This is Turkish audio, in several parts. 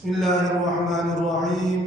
بسم الله الرحمن الرحيم.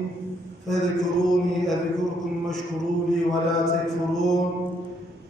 فاذكروني أذكركم واشكروا لي ولا تكفرون.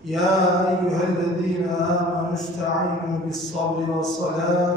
يا أيها الذين آمنوا استعينوا بالصبر والصلاة.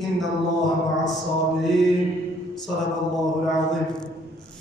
إن الله مع الصابرين. صدق الله العظيم.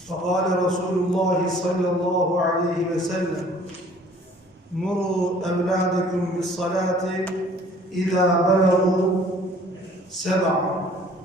فقال رسول الله صلى الله عليه وسلم مروا أولادكم بالصلاة إذا بلغوا سبع.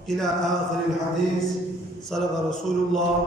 إلى آخر الحديث صدق رسول الله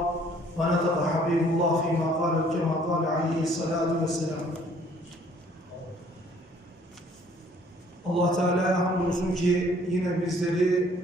ونطق حبيب الله فيما قال كما قال عليه الصلاة والسلام Allah Teala'ya hamdolsun ki yine bizleri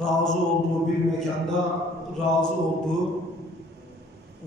razı olduğu bir mekanda, razı olduğu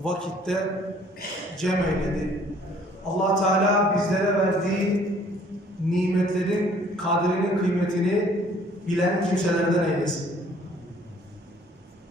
vakitte cem eyledi. Allah Teala bizlere verdiği nimetlerin kadrinin kıymetini bilen kimselerden eylesin.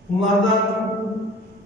Bunlardan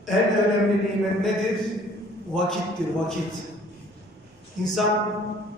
en önemli nimet nedir? Vakittir, vakit. İnsan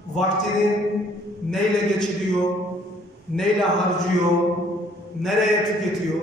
vaktini neyle geçiriyor, neyle harcıyor, nereye tüketiyor?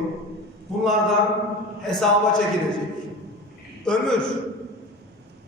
Bunlardan hesaba çekilecek. Ömür.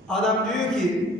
Adam diyor ki,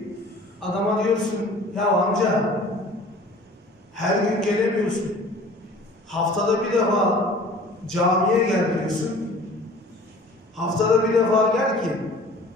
adama diyorsun, ya amca her gün gelemiyorsun. Haftada bir defa camiye gel diyorsun. Haftada bir defa gel ki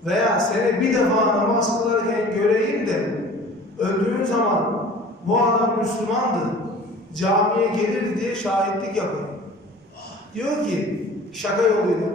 veya seni bir defa namaz kılarken göreyim de öldüğün zaman bu adam Müslümandı, camiye gelirdi diye şahitlik yapın. Diyor ki şaka yoluyla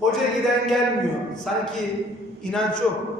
hoca giden gelmiyor. Sanki inanç yok.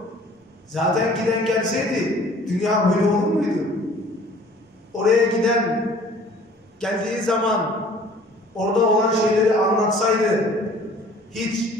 Zaten giden gelseydi dünya böyle olur muydu? Oraya giden geldiği zaman orada olan şeyleri anlatsaydı hiç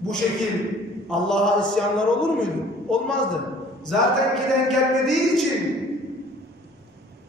bu şekil Allah'a isyanlar olur muydu? Olmazdı. Zaten giden gelmediği için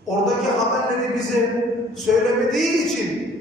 oradaki haberleri bize söylemediği için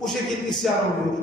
bu şekil isyan oluyor.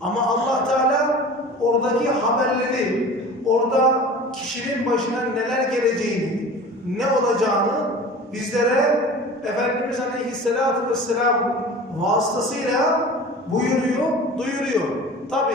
Ama Allah Teala oradaki haberleri, orada kişinin başına neler geleceğini, ne olacağını bizlere Efendimiz Aleyhisselatü Vesselam vasıtasıyla buyuruyor, duyuruyor. Tabi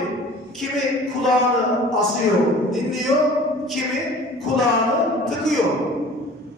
kimi kulağını asıyor, dinliyor, kimi kulağını tıkıyor.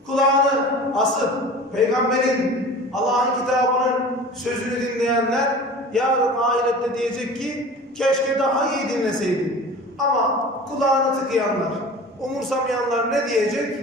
Kulağını asıp peygamberin Allah'ın kitabının sözünü dinleyenler yarın ahirette diyecek ki keşke daha iyi dinleseydim. Ama kulağını tıkayanlar, umursamayanlar ne diyecek?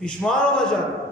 Pişman olacak.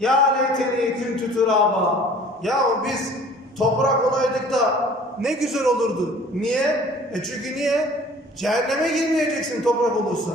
Ya leyteni küntü turaba. Ya biz toprak olaydık da ne güzel olurdu. Niye? E çünkü niye? Cehenneme girmeyeceksin toprak olursa.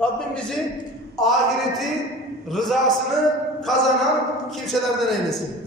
Rabbim bizi ahireti, rızasını kazanan kimselerden eylesin.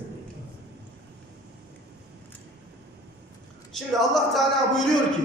Şimdi Allah Teala buyuruyor ki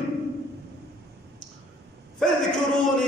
Fezkuruni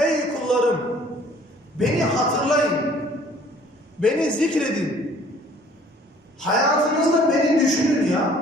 ey kullarım beni hatırlayın beni zikredin. Hayatınızda beni düşünün ya.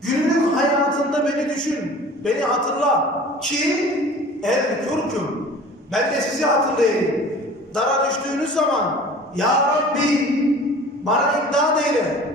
Günlük hayatında beni düşün. Beni hatırla ki el kürküm ben de sizi hatırlayayım. Dara düştüğünüz zaman ya Rabbi bana imdad eyle.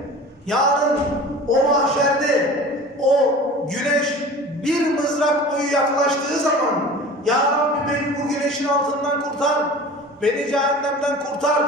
Yarın o mahşerde o güneş bir mızrak boyu yaklaştığı zaman Ya Rabbi beni bu güneşin altından kurtar, beni cehennemden kurtar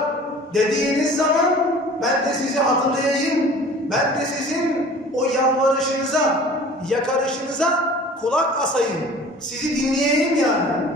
dediğiniz zaman ben de sizi hatırlayayım, ben de sizin o yalvarışınıza, yakarışınıza kulak asayım, sizi dinleyeyim yani.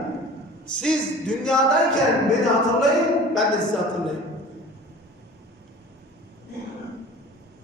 Siz dünyadayken beni hatırlayın, ben de sizi hatırlayayım.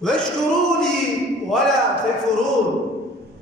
Veşkuruni ve la tekfurun.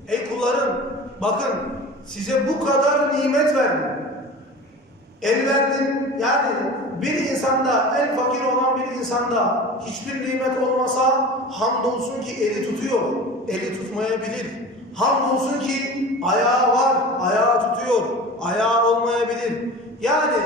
Ey kullarım bakın size bu kadar nimet verdim. El verdim yani bir insanda en fakir olan bir insanda hiçbir nimet olmasa hamdolsun ki eli tutuyor. Eli tutmayabilir. Hamdolsun ki ayağı var, ayağı tutuyor, ayağı olmayabilir. Yani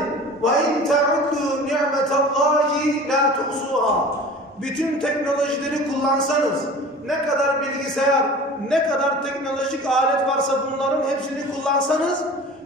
ve in ta'uddu ni'metallahi la tuhsuha. Bütün teknolojileri kullansanız, ne kadar bilgisayar, ne kadar teknolojik alet varsa bunların hepsini kullansanız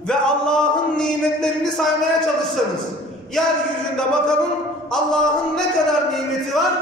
ve Allah'ın nimetlerini saymaya çalışsanız, yeryüzünde bakalım Allah'ın ne kadar nimeti var?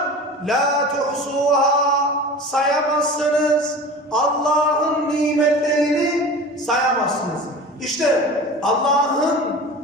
La tuhsuha sayamazsınız. Allah'ın nimetlerini sayamazsınız. İşte Allah'ın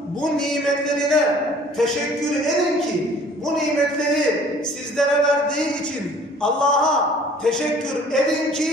bu nimetlerine teşekkür edin ki bu nimetleri sizlere verdiği için Allah'a teşekkür edin ki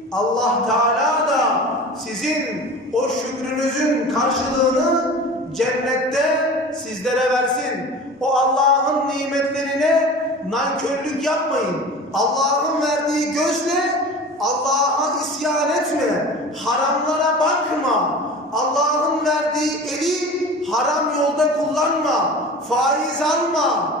Allah Teala da sizin o şükrünüzün karşılığını cennette sizlere versin. O Allah'ın nimetlerine nankörlük yapmayın. Allah'ın verdiği gözle Allah'a isyan etme. Haramlara bakma. Allah'ın verdiği eli haram yolda kullanma. Faiz alma.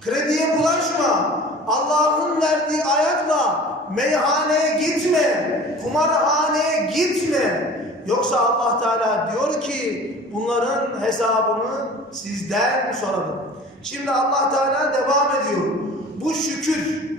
Krediye bulaşma. Allah'ın verdiği ayakla meyhaneye gitme. Kumarhaneye gitme. Yoksa Allah Teala diyor ki bunların hesabını sizden sorarım. Şimdi Allah Teala devam ediyor. Bu şükür,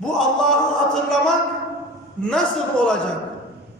bu Allah'ı hatırlamak nasıl olacak?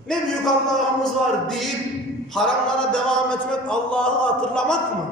Ne büyük Allah'ımız var deyip haramlara devam etmek Allah'ı hatırlamak mı?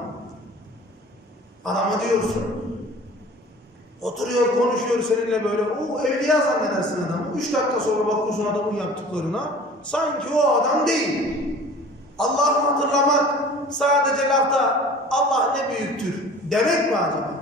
Adama diyorsun, oturuyor konuşuyor seninle böyle, o evliya zannedersin adamı. Üç dakika sonra bakıyorsun adamın yaptıklarına, sanki o adam değil. Allah'ı hatırlamak sadece lafta Allah ne büyüktür demek mi acaba?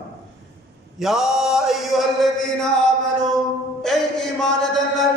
Ya eyyühellezine amenu Ey iman edenler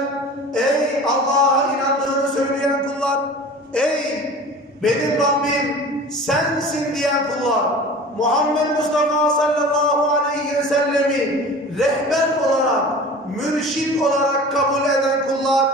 Ey Allah'a inandığını söyleyen kullar Ey benim Rabbim sensin diyen kullar Muhammed Mustafa sallallahu aleyhi ve sellemi rehber olarak mürşit olarak kabul eden kullar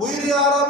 buyur ya Rabbi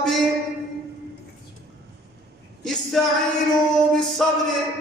İsta'inu bis sabri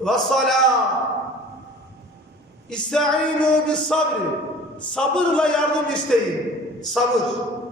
ve salah İsta'inu bis sabri. Sabırla yardım isteyin. Sabır.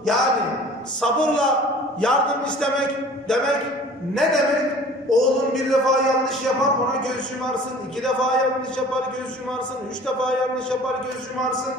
Yani sabırla yardım istemek demek ne demek? Oğlun bir defa yanlış yapar ona göz yumarsın. iki defa yanlış yapar göz yumarsın. Üç defa yanlış yapar göz yumarsın.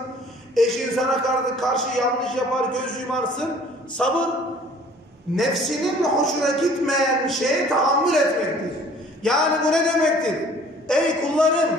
Eşin sana karşı, yanlış yapar göz yumarsın. Sabır nefsinin hoşuna gitmeyen şeye tahammül etmektir. Yani bu ne demektir? Ey kullarım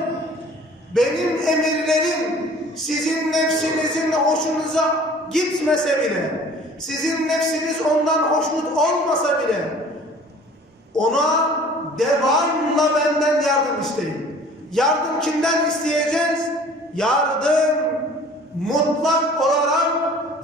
benim emirlerim sizin nefsinizin hoşunuza gitmese bile, sizin nefsiniz ondan hoşnut olmasa bile, ona devamla benden yardım isteyin. Yardım kimden isteyeceğiz? Yardım mutlak olarak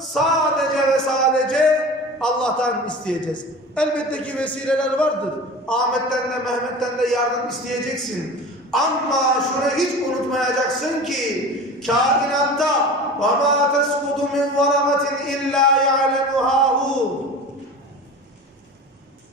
sadece ve sadece Allah'tan isteyeceğiz. Elbette ki vesileler vardır. Ahmet'ten de Mehmet'ten de yardım isteyeceksin. Ama şunu hiç unutmayacaksın ki kainatta وَمَا تَسْقُدُ مِنْ وَرَمَةٍ اِلَّا يَعْلَمُهَا هُ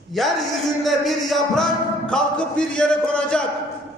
Yeryüzünde bir yaprak kalkıp bir yere konacak.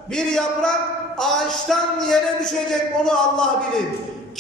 Bir yaprak ağaçtan yere düşecek onu Allah bilir.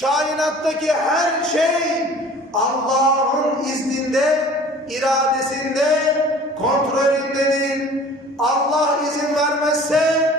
Kainattaki her şey Allah'ın izninde, iradesinde, kontrolündedir. Allah izin vermezse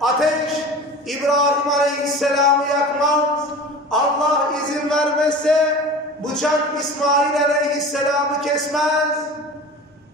ateş İbrahim Aleyhisselam'ı yakmaz. Allah izin vermezse bıçak İsmail Aleyhisselam'ı kesmez.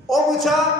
O bıçak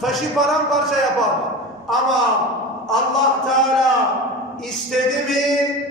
taşı paramparça yapar. Ama Allah Teala istedi mi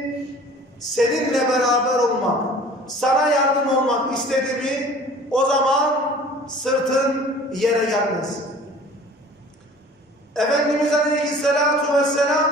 seninle beraber olmak, sana yardım olmak istedi mi o zaman sırtın yere gelmez. Efendimiz Aleyhisselatu Vesselam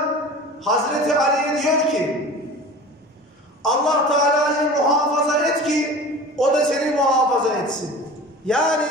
Hazreti Ali'ye diyor ki Allah Teala'yı muhafaza et ki o da seni muhafaza etsin. Yani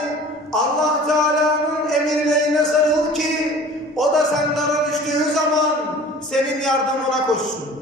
Allah Teala'nın emirlerine sarıl ki o da sendara düştüğün zaman senin yardımına koşsun.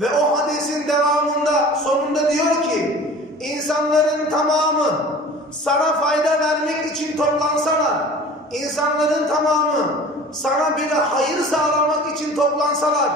Ve o hadisin devamında sonunda diyor ki insanların tamamı sana fayda vermek için toplansalar, insanların tamamı sana bir hayır sağlamak için toplansalar,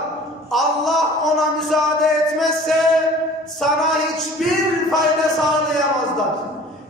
Allah ona müsaade etmezse sana hiçbir fayda sağlayamazlar.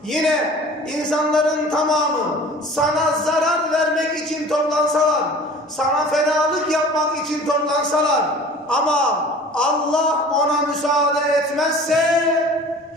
Yine insanların tamamı sana zarar vermek için toplansalar, sana fenalık yapmak için toplansalar ama Allah ona müsaade etmezse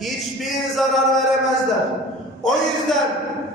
hiçbir zarar veremezler. O yüzden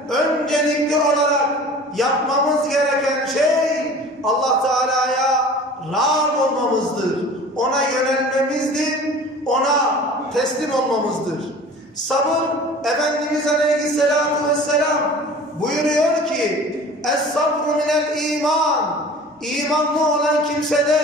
öncelikli olarak yapmamız gereken şey Allah Teala'ya rağm olmamızdır. Ona yönelmemizdir. Ona teslim olmamızdır. Sabır Efendimiz Aleyhisselatü Vesselam buyuruyor ki Es-sabru minel iman İmanlı olan kimsede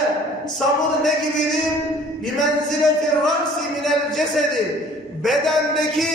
sabır ne gibidir? Bir menziletir rasi minel cesedi bedendeki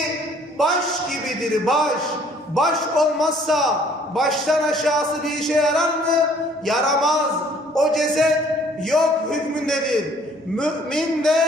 baş gibidir baş. Baş olmazsa baştan aşağısı bir işe yarar mı? Yaramaz. O ceset yok hükmündedir. Mümin de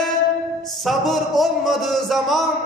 sabır olmadığı zaman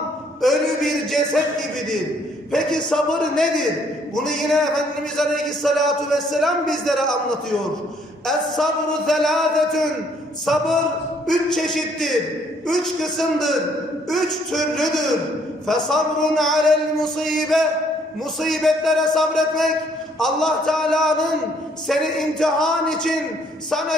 ölü bir ceset gibidir. Peki sabır nedir? Bunu yine Efendimiz Aleyhisselatü Vesselam bizlere anlatıyor. Es-sabru zelâzetün. Sabır üç çeşittir. Üç kısımdır. Üç türlüdür. Fesabrun alel musibe. Musibetlere sabretmek Allah Teala'nın seni imtihan için sana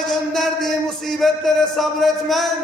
gönderdiği musibetlere sabretmen,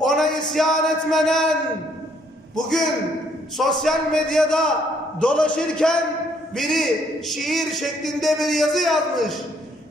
ona isyan etmenen, bugün sosyal medyada dolaşırken biri şiir şeklinde bir yazı yazmış.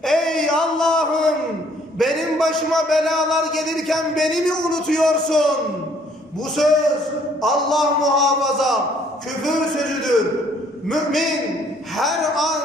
Ey Allah'ım benim başıma belalar gelirken beni mi unutuyorsun? Bu söz Allah muhafaza küfür sözüdür. Mümin her an,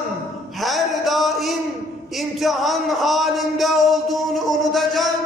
her daim imtihan halinde olduğunu unutacak.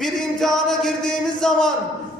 Bir imtihana girdiğimiz zaman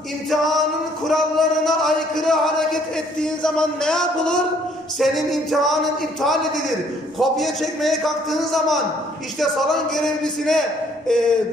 imtihanın kurallarına aykırı hareket ettiğin zaman ne yapılır? Senin imtihanın iptal edilir. Kopya çekmeye kalktığın zaman işte salon görevlisine e,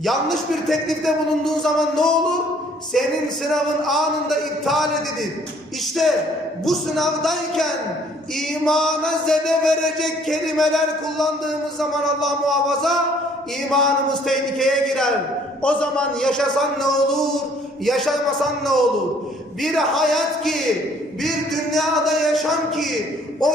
yanlış bir teklifte bulunduğun zaman ne olur? Senin sınavın anında iptal edilir. İşte bu sınavdayken imana zede verecek kelimeler kullandığımız zaman Allah muhafaza imanımız tehlikeye girer. O zaman yaşasan ne olur, yaşamasan ne olur? Bir hayat ki, bir dünyada yaşam ki, o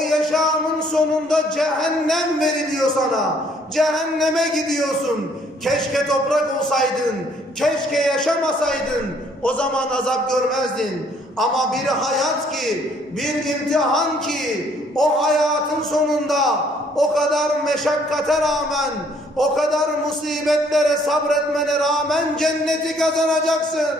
yaşamın sonunda cehennem veriliyor sana. Cehenneme gidiyorsun. Keşke toprak olsaydın, keşke yaşamasaydın. O zaman azap görmezdin. Ama bir hayat ki, bir imtihan ki, o hayatın sonunda o kadar meşakkate rağmen, o kadar musibetlere sabretmene rağmen cenneti kazanacaksın.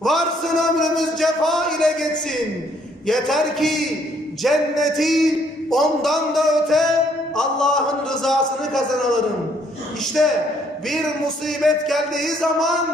Varsın ömrümüz cefa ile geçsin. Yeter ki cenneti ondan da öte Allah'ın rızasını kazanalım. İşte bir musibet geldiği zaman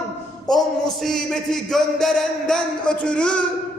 o musibeti gönderenden ötürü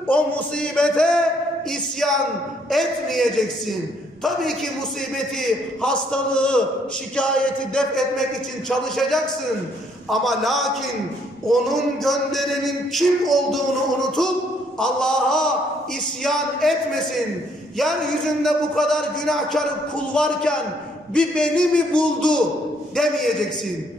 o musibete isyan etmeyeceksin. Tabii ki musibeti, hastalığı, şikayeti def etmek için çalışacaksın. Ama lakin onun gönderenin kim olduğunu unutup Allah'a isyan etmesin. Yeryüzünde bu kadar günahkar kul varken bir beni mi buldu demeyeceksin.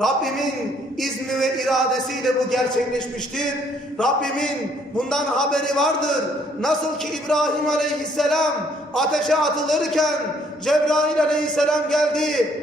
Rabbimin izni ve iradesiyle bu gerçekleşmiştir. Rabbimin bundan haberi vardır. Nasıl ki İbrahim aleyhisselam ateşe atılırken Cebrail aleyhisselam geldi.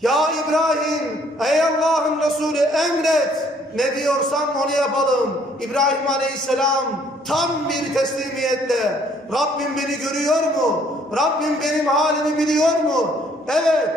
Ya İbrahim, ey Allah'ın Resulü emret. Ne diyorsam onu yapalım. İbrahim aleyhisselam tam bir teslimiyetle Rabbim beni görüyor mu? Rabbim benim halimi biliyor mu? Evet,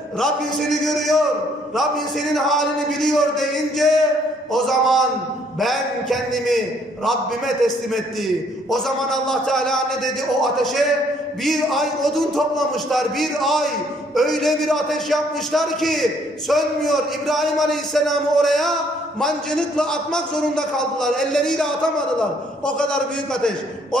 Rabbin seni görüyor. Rabbin senin halini biliyor deyince o zaman ben kendimi Rabbime teslim etti. O zaman Allah Teala ne dedi o ateşe? Bir ay odun toplamışlar, bir ay. Öyle bir ateş yapmışlar ki sönmüyor. İbrahim Aleyhisselam'ı oraya mancınıkla atmak zorunda kaldılar. Elleriyle atamadılar. O kadar büyük ateş. O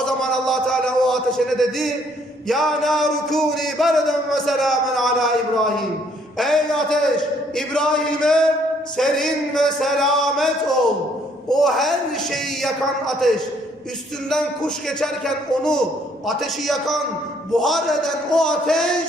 zaman Allah Teala o ateşe ne dedi? Ya narukuni bereden ve selamen ala İbrahim. Ey ateş İbrahim'e serin ve selamet ol. O her şeyi yakan ateş. Üstünden kuş geçerken onu ateşi yakan, buhar eden o ateş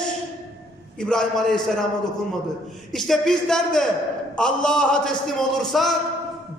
İbrahim Aleyhisselam'a dokunmadı. İşte bizler de Allah'a teslim olursak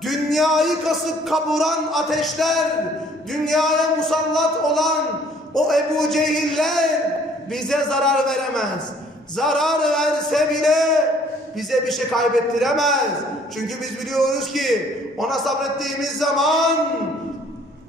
dünyayı kasıp kaburan ateşler, dünyaya musallat olan O Ebu Cehiller bize zarar veremez. Zarar verse bile bize bir şey kaybettiremez. Çünkü biz biliyoruz ki ona sabrettiğimiz zaman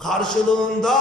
karşılığında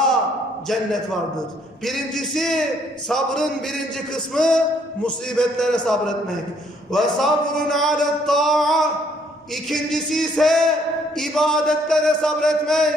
cennet vardır. Birincisi sabrın birinci kısmı musibetlere sabretmek. Ve sabrun alet ta'a. İkincisi ise ibadetlere sabretmek.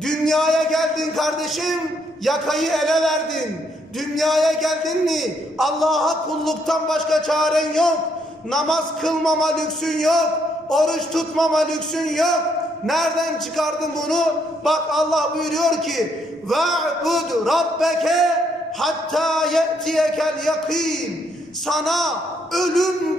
Dünyaya geldin kardeşim, yakayı ele verdin. Dünyaya geldin mi? Allah'a kulluktan başka çaren yok. Namaz kılmama lüksün yok. Oruç tutmama lüksün yok. Nereden çıkardın bunu? Bak Allah buyuruyor ki ve'bud rabbeke hatta ye'tiyekel yakin. Sana ölüm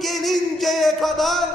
gelinceye kadar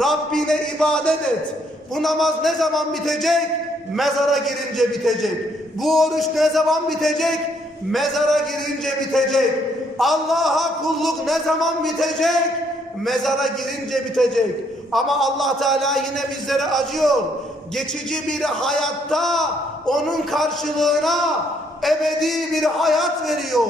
Rabbine ibadet et. Bu namaz ne zaman bitecek? Mezara girince bitecek. Bu oruç ne zaman bitecek? Mezara girince bitecek. Allah'a kulluk ne zaman bitecek? Mezara girince bitecek. Ama Allah Teala yine bizlere acıyor. Geçici bir hayatta onun karşılığına ebedi bir hayat veriyor.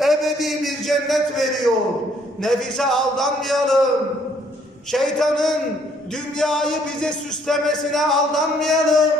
Ebedi bir cennet veriyor. Nefise aldanmayalım. Şeytanın dünyayı bize süslemesine aldanmayalım.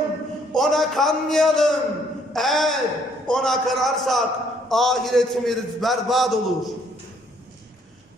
Ona kanmayalım. Eğer ona kanarsak ahiretimiz berbat olur.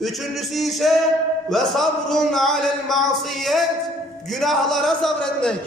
Üçüncüsü ise ve sabrun alel masiyet günahlara sabretmek.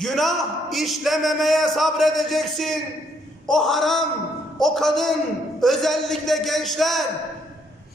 Günah işlememeye sabredeceksin. O haram, o kadın, özellikle gençler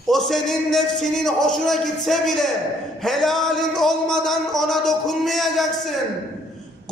o senin nefsinin hoşuna gitse bile helalin olmadan ona dokunmayacaksın.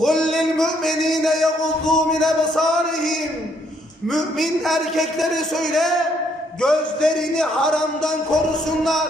قُلْ لِلْمُؤْمِنِينَ يَغُضُّوا مِنْ أَبْصَارِهِمْ Mümin erkekleri söyle, gözlerini haramdan korusunlar.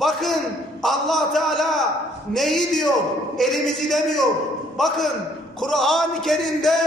Bakın Allah Teala neyi diyor? Elimizi demiyor. Bakın Kur'an-ı Kerim'de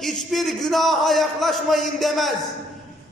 hiçbir günaha yaklaşmayın demez.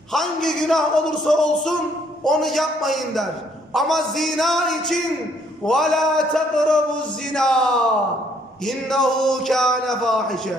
Hangi günah olursa olsun onu yapmayın der. Ama zina için وَلَا تَقْرَبُوا الزِّنَا İnnehu kâne fâhişe.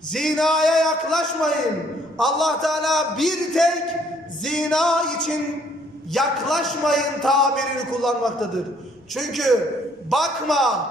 Zinaya yaklaşmayın. Allah Teala bir tek zina için yaklaşmayın tabirini kullanmaktadır. Çünkü bakma,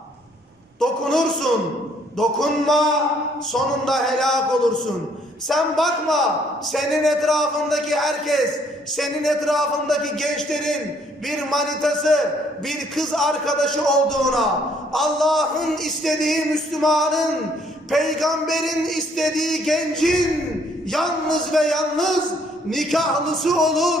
dokunursun. Dokunma, sonunda helak olursun. Sen bakma, senin etrafındaki herkes, senin etrafındaki gençlerin bir manitası, bir kız arkadaşı olduğuna, Allah'ın istediği Müslümanın, peygamberin istediği gencin yalnız ve yalnız nikahlısı olur,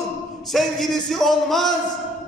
sevgilisi olmaz,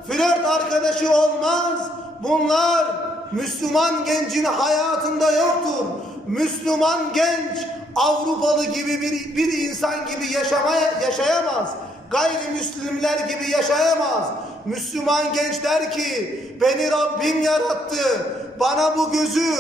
flört arkadaşı olmaz. Bunlar Müslüman gencin hayatında yoktur. Müslüman genç Avrupalı gibi bir, bir insan gibi yaşamaya, yaşayamaz. Gayrimüslimler gibi yaşayamaz. Müslüman genç der ki beni Rabbim yarattı. Bana bu gözü,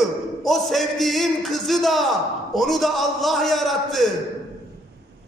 o sevdiğim kızı da, onu da Allah yarattı.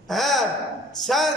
Eğer sen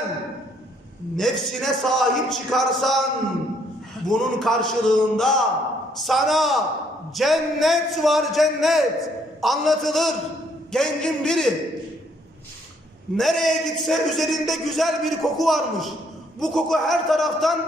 nefsine sahip çıkarsan bunun karşılığında sana cennet var cennet anlatılır. Gencin biri nereye gitse üzerinde güzel bir koku varmış. Bu koku her taraftan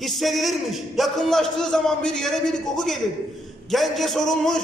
hissedilirmiş. Yakınlaştığı zaman bir yere bir koku gelir. Gence sorulmuş.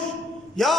Ya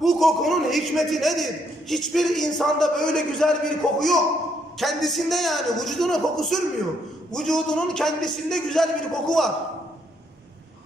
bu kokunun hikmeti nedir? Hiçbir insanda böyle güzel bir koku yok. Kendisinde yani vücuduna koku sürmüyor. Vücudunun kendisinde güzel bir koku var.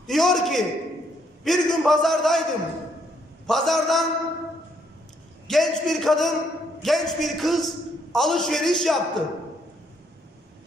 Diyor ki bir gün pazardaydım. Pazardan genç bir kadın, genç bir kız alışveriş yaptı.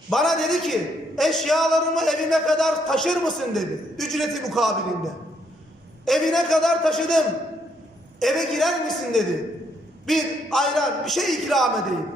Bana dedi ki eşyalarımı evime kadar taşır mısın dedi. Ücreti mukabilinde. Evine kadar taşıdım. Eve girer misin dedi. Bir ayran bir şey ikram edeyim.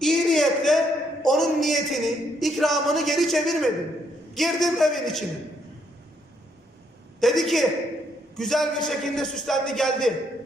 İyi niyetle onun niyetini, ikramını geri çevirmedim. Girdim evin içine. Dedi ki güzel bir şekilde süslendi geldi.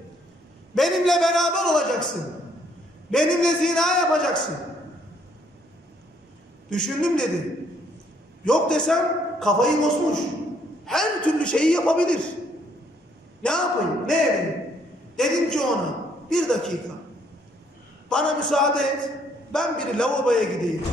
Benimle beraber olacaksın. Benimle zina yapacaksın. Düşündüm dedi. Yok desem kafayı bozmuş. Her türlü şeyi yapabilir. Ne yapayım? Ne edeyim? Dedim ki ona bir dakika. bana müsaade et. Ben bir lavaboya gideyim.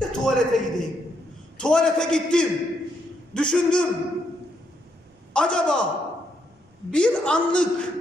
Bir tuvalete gideyim. Tuvalete gittim. Düşündüm. Acaba bir anlık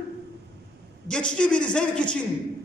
geçici bir zevk için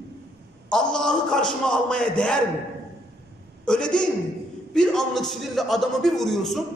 Allah'ı karşıma almaya değer mi? Öyle değil mi? Bir anlık sinirle adamı bir vuruyorsun,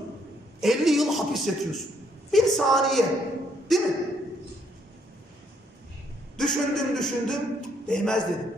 50 yıl hapis yatıyorsun. Bir saniye. Değil mi? Düşündüm düşündüm, değmez dedim.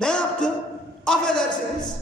Ne yaptı? Affedersiniz,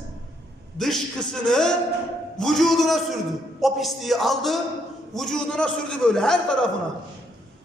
dışkısını vücuduna sürdü. O pisliği aldı, vücuduna sürdü böyle her tarafına.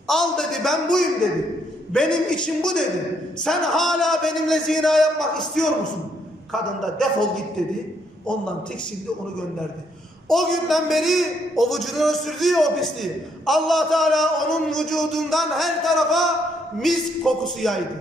Al dedi, ben buyum dedi. Benim için bu dedi. Sen hala benimle zina yapmak istiyor musun? Kadın da defol git dedi. Ondan tiksindi, onu gönderdi. O günden beri o vücuduna sürdüğü o pisliği. Allah Teala onun vücudundan her tarafa mis kokusu yaydı.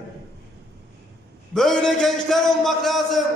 Böyle gençler olmak lazım.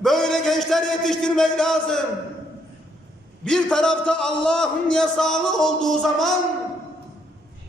Böyle gençler yetiştirmek lazım. Bir tarafta Allah'ın yasağı olduğu zaman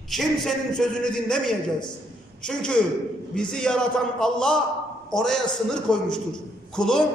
kimsenin sözünü dinlemeyeceğiz. Çünkü bizi yaratan Allah oraya sınır koymuştur. Kulum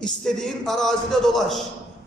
istediğin arazide dolaş.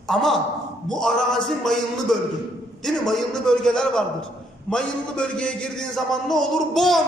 Ama bu arazi mayınlı bölge. Değil mi? Mayınlı bölgeler vardır. Mayınlı bölgeye girdiğin zaman ne olur? Bom!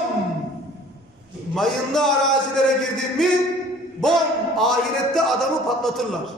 Mayınlı arazilere girdin mi bom ahirette adamı patlatırlar.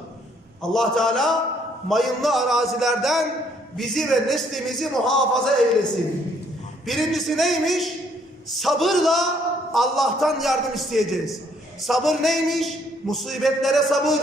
Allah Teala mayınlı arazilerden bizi ve neslimizi muhafaza eylesin. Birincisi neymiş? Sabırla Allah'tan yardım isteyeceğiz. Sabır neymiş? Musibetlere sabır,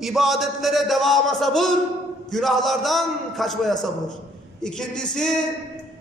ibadetlere devama sabır, günahlardan kaçmaya sabır. İkincisi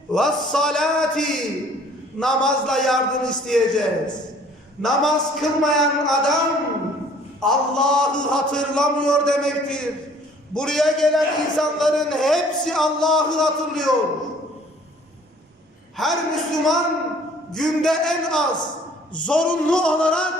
vassalati namazla yardım isteyeceğiz. Namaz kılmayan adam Allah'ı hatırlamıyor demektir. Buraya gelen insanların hepsi Allah'ı hatırlıyor. Her Müslüman günde en az zorunlu olarak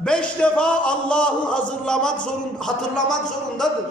beş defa Allah'ı hazırlamak zorun, hatırlamak zorundadır.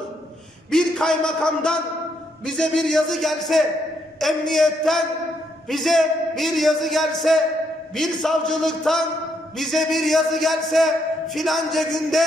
Bir kaymakamdan bize bir yazı gelse, emniyetten bize bir yazı gelse, bir savcılıktan bize bir yazı gelse, filanca günde,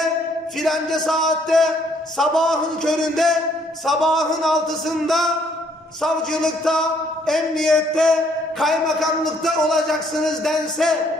filanca saatte, sabahın köründe, sabahın altısında, savcılıkta, emniyette, kaymakamlıkta olacaksınız dense,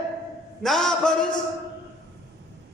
ne yaparız?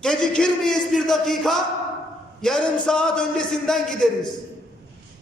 Gecikir miyiz bir dakika? Yarım saat öncesinden gideriz.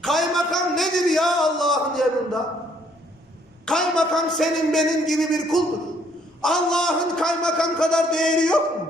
Kaymakam nedir ya Allah'ın yanında? Kaymakam senin benim gibi bir kuldur. Allah'ın kaymakam kadar değeri yok mu?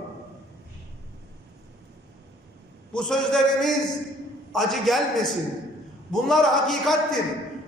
Bu sözlerimiz acı gelmesin. Bunlar hakikattir.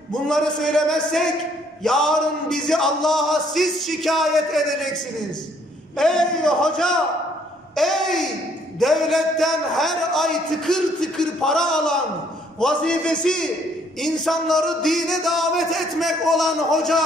Bunları söylemezsek yarın bizi Allah'a siz şikayet edeceksiniz. Ey hoca, ey devletten her ay tıkır tıkır para alan, vazifesi insanları dine davet etmek olan hoca,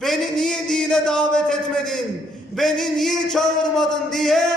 beni niye dine davet etmedin, beni niye çağırmadın diye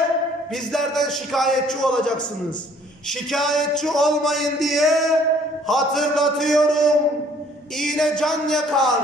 bizlerden şikayetçi olacaksınız. Şikayetçi olmayın diye hatırlatıyorum. İğne can yakar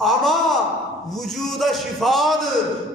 ama vücuda şifadır.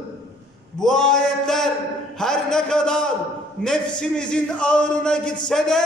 Bu ayetler her ne kadar nefsimizin ağrına gitse de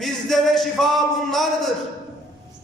bizlere şifa bunlardır.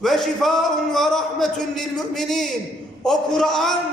Ve şifaun ve rahmetun lil müminin. O Kur'an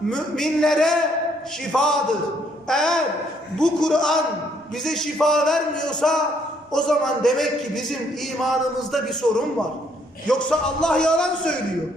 müminlere şifadır. Eğer bu Kur'an bize şifa vermiyorsa o zaman demek ki bizim imanımızda bir sorun var. Yoksa Allah yalan söylüyor.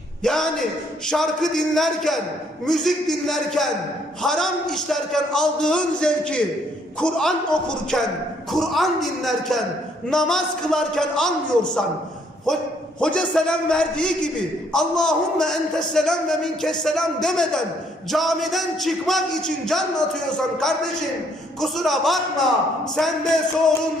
Yani şarkı dinlerken, müzik dinlerken, haram işlerken aldığın zevki Kur'an okurken, Kur'an dinlerken, namaz kılarken almıyorsan, ho- hoca selam verdiği gibi Allahümme entes selam ve minkes selam demeden camiden çıkmak için can atıyorsan kardeşim kusura bakma sende sorun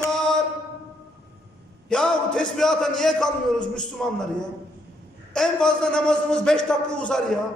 var. Ya bu tesbihata niye kalmıyoruz Müslümanlar ya? En fazla namazımız beş dakika uzar ya.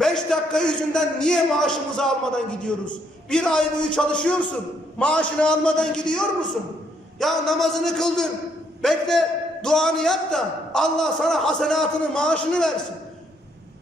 Beş dakika yüzünden niye maaşımızı almadan gidiyoruz? Bir ay boyu çalışıyorsun. Maaşını almadan gidiyor musun? Ya namazını kıldın. Bekle duanı yap da Allah sana hasenatını maaşını versin.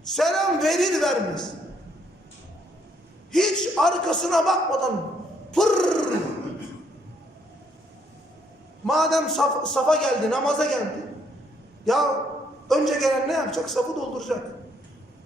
Selam verir vermez. Hiç arkasına bakmadan Pırr. Madem saf, safa geldi, namaza geldi. Ya önce gelen ne yapacak? Safı dolduracak.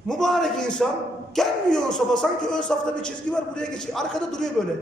Mübarek insan gelmiyor o safa. Sanki ön safta bir çizgi var buraya geçiyor. Arkada duruyor böyle.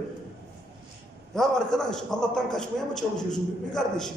Ya arkadaş Allah'tan kaçmaya mı çalışıyorsun mümin kardeşim?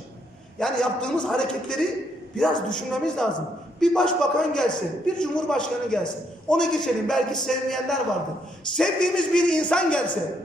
Yani yaptığımız hareketleri biraz düşünmemiz lazım. Bir başbakan gelse, bir cumhurbaşkanı gelse, onu geçelim belki sevmeyenler vardır. Sevdiğimiz bir insan gelse,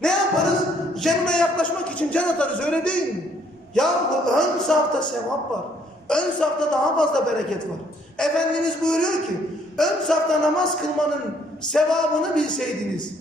ne yaparız? Yanına yaklaşmak için can atarız öyle değil mi? Ya ön safta sevap var. Ön safta daha fazla bereket var. Efendimiz buyuruyor ki, ön safta namaz kılmanın sevabını bilseydiniz,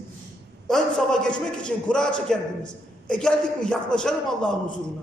ön safa geçmek için kura çekerdiniz. E geldik mi yaklaşalım Allah'ın huzuruna.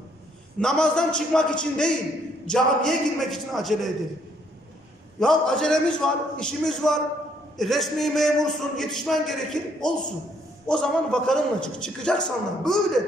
Namazdan çıkmak için değil, camiye girmek için acele edelim. Ya acelemiz var, işimiz var, resmi memursun, yetişmen gerekir, olsun. O zaman bakarınla çık, çıkacaksan da böyle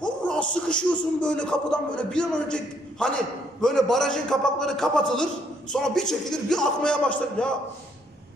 hurra sıkışıyorsun böyle kapıdan böyle bir an önce hani böyle barajın kapakları kapatılır, sonra bir çekilir, bir akmaya başlar. Ya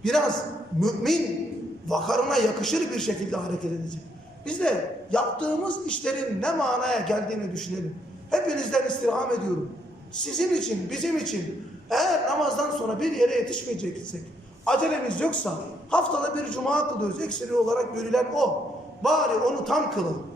biraz mümin vakarına yakışır bir şekilde hareket edecek. Biz de yaptığımız işlerin ne manaya geldiğini düşünelim. Hepinizden istirham ediyorum. Sizin için, bizim için eğer namazdan sonra bir yere yetişmeyeceksek, acelemiz yoksa haftada bir cuma kılıyoruz. Ekseri olarak görülen o. Bari onu tam kılalım.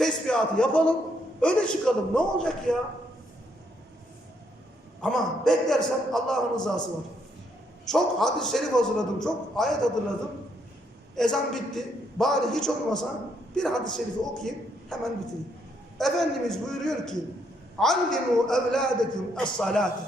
Tesbihatı yapalım, öyle çıkalım. Ne olacak ya? Ama beklersen Allah'ın rızası var. Çok hadis-i şerif hazırladım, çok ayet hatırladım. Ezan bitti. Bari hiç olmasa bir hadis-i şerifi okuyayım, hemen bitireyim. Efendimiz buyuruyor ki, Allimu evladekum es-salate.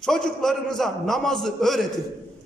Çocuklarınıza namazı öğretin.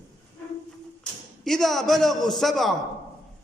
İza belagu seb'a.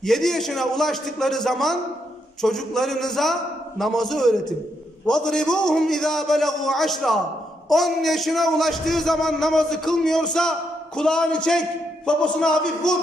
7 yaşına ulaştıkları zaman çocuklarınıza namazı öğretin. وَضْرِبُوهُمْ اِذَا بَلَغُوا عَشْرًا 10 yaşına ulaştığı zaman namazı kılmıyorsa kulağını çek, poposuna hafif vur.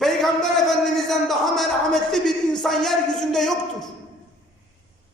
Peygamber Efendimiz'den daha merhametli bir insan yeryüzünde yoktur.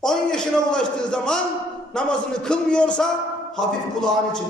10 yaşına ulaştığı zaman namazını kılmıyorsa hafif kulağını çek.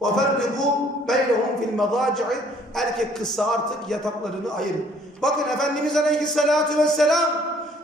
وَفَرِّقُوا بَيْنَهُمْ فِي الْمَضَاجِعِ Erkek kızsa artık yataklarını ayırın. Bakın Efendimiz Aleyhisselatü Vesselam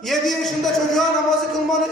7 yaşında çocuğa namazı kılmanı,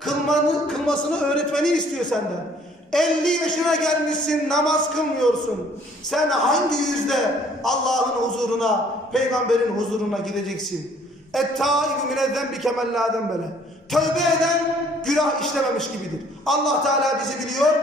kılmanı, kılmasını öğretmeni istiyor senden. 50 yaşına gelmişsin namaz kılmıyorsun. Sen hangi yüzde Allah'ın huzuruna, peygamberin huzuruna gideceksin? Et-taibu minezzen bi kemellâden böyle. Tövbe eden günah işlememiş gibidir. Allah Teala bizi biliyor.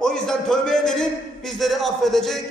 O yüzden tövbe edelim, bizleri affedecek.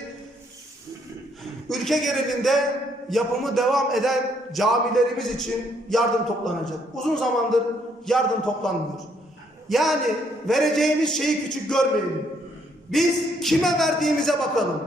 Ülke genelinde yapımı devam eden camilerimiz için yardım toplanacak. Uzun zamandır yardım toplanmıyor. Yani vereceğimiz şeyi küçük görmeyelim. Biz kime verdiğimize bakalım.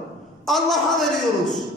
Allah'a veriyoruz.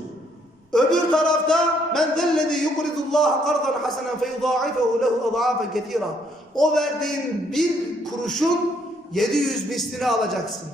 Öbür tarafta men zellezî yukridullâhe kardan hasenen feyudâifehu lehu adâfen ketîrâ. O verdiğin bir kuruşun 700 mislini alacaksın.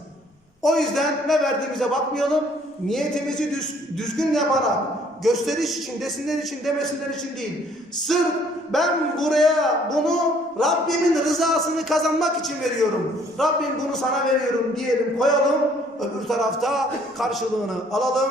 O yüzden ne verdiğimize bakmayalım. Niyetimizi düz, düzgün yaparak gösteriş için, desinler için, demesinler için değil. Sırf ben buraya bunu Rabbimin rızasını kazanmak için veriyorum. Rabbim bunu sana veriyorum diyelim koyalım. Öbür tarafta karşılığını alalım.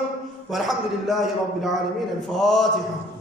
Velhamdülillahi Rabbil Alemin. El Fatiha.